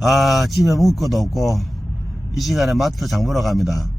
아, 집에 먹을 것도 없고, 이 시간에 마트 장 보러 갑니다.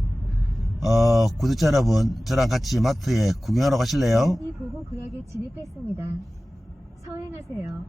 어, 구독자 여러분, 저랑 같이 마트에 구경하러 가실래요? 이 보호 구역에 진입했습니다. 서행하세요.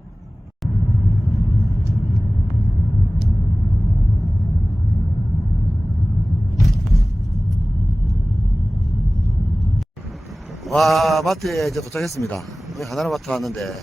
와, 마트에 이제 도착했습니다. 여기 하나로 마트 왔는데,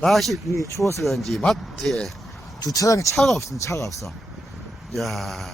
날씨 추워서 그런지 마트에 주차장에 차가 없습니다. 차가 없어. 이야.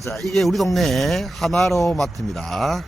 자, 이게 우리 동네 하나로 마트입니다.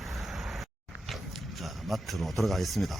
자, 마트로 들어가겠습니다.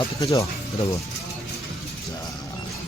마트 크죠, 여러분? 자,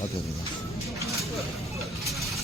마트입니다.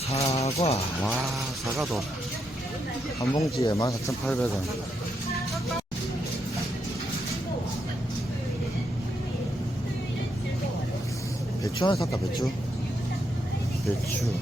사과, 와, 사과도 한 봉지에 14,800원. 배추 하나 샀다, 배추. 배추.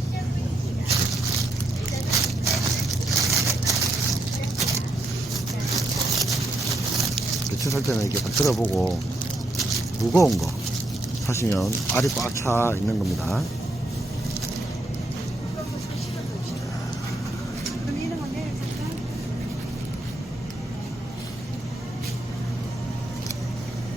배추 살 때는 이렇게 딱 들어보고 무거운 거 사시면 알이 꽉 차 있는 겁니다.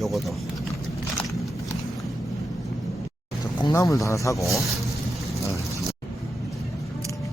요거도. 자, 콩나물도 하나 사고. 아,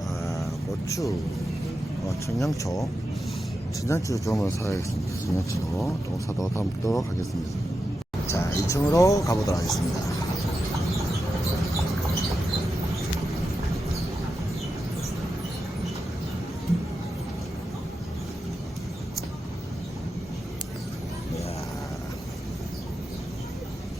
아, 고추 어, 청양초 청양초 좀 사야겠습니다. 청양초 좀 사도 담도록 하겠습니다. 자 2층으로 가보도록 하겠습니다.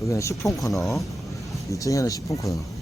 여기는 식품 코너 2층에는 식품 코너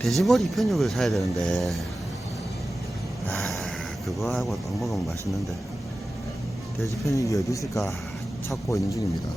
돼지머리 편육을 사야 되는데. 아 그거하고 떡 먹으면 맛있는데. 돼지 편육이 어디 있을까 찾고 있는 중입니다.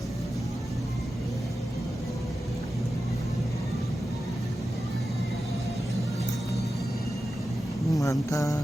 음, 많다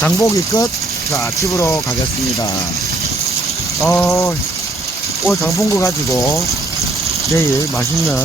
장보기 끝. 자, 집으로 가겠습니다. 어, 오늘 장본 거 가지고 내일 맛있는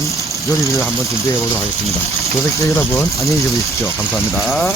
요리를 한번 준비해 보도록 하겠습니다. 고객자 여러분, 안녕히 계십시오. 감사합니다.